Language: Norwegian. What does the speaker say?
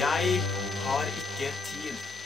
Jeg har ikke tid.